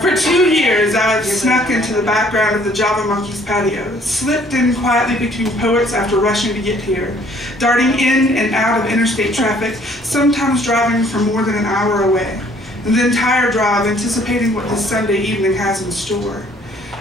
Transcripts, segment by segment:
For two years, I've snuck into the background of the Java Monkeys patio, slipped in quietly between poets after rushing to get here, darting in and out of interstate traffic, sometimes driving for more than an hour away, and the entire drive anticipating what this Sunday evening has in store.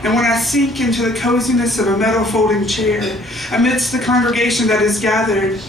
And when I sink into the coziness of a metal folding chair, amidst the congregation that is gathered,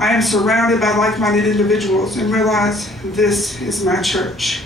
I am surrounded by like-minded individuals and realize this is my church.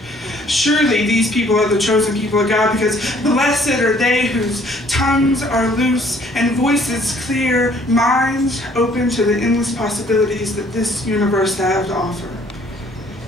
Surely these people are the chosen people of God because blessed are they whose tongues are loose and voices clear, minds open to the endless possibilities that this universe has to offer.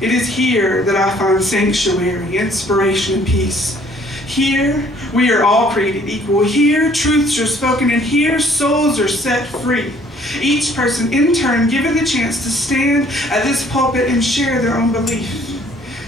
It is here that I find sanctuary, inspiration, and peace. Here, we are all created equal. Here, truths are spoken, and here, souls are set free. Each person, in turn, given the chance to stand at this pulpit and share their own belief.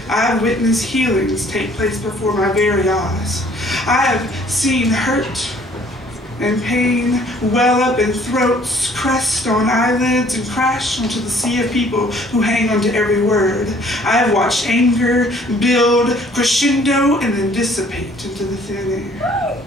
I have witnessed healings take place before my very eyes. I have seen hurt and pain well up in throats, crest on eyelids, and crash onto the sea of people who hang onto every word. I have watched anger build, crescendo, and then dissipate into the thin air.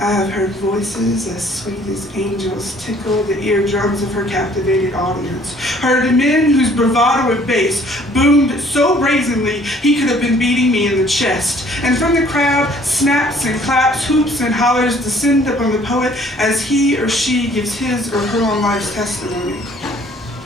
I have heard voices as sweet as angels tickle the eardrums of her captivated audience. Heard men whose bravado of bass boomed so brazenly he could have been beating me in the chest. And from the crowd, snaps and claps, hoops and hollers descend upon the poet as he or she gives his or her own life's testimony.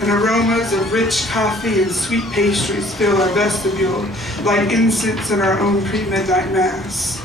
And aromas of rich coffee and sweet pastries fill our vestibule like incense in our own pre-midnight mass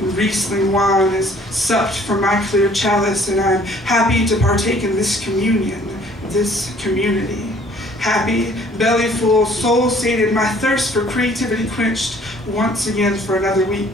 and Riesling wine is supped from my clear chalice, and I'm happy to partake in this communion, this community. Happy, belly full, soul sated, my thirst for creativity quenched once again for another week.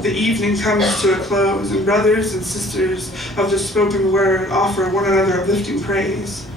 The evening comes to a close, and brothers and sisters of the spoken word offer one another uplifting praise.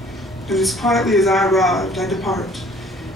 And as quietly as I arrived, I depart.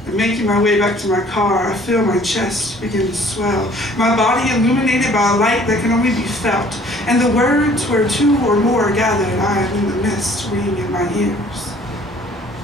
Making my way back to my car, I feel my chest begin to swell, my body illuminated by a light that can only be felt, and the words where two or more are gathered, I am in the mist ring in my ears.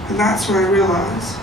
And that's when I realize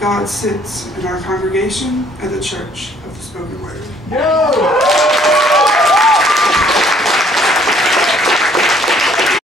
God sits in our congregation at the church of the spoken word.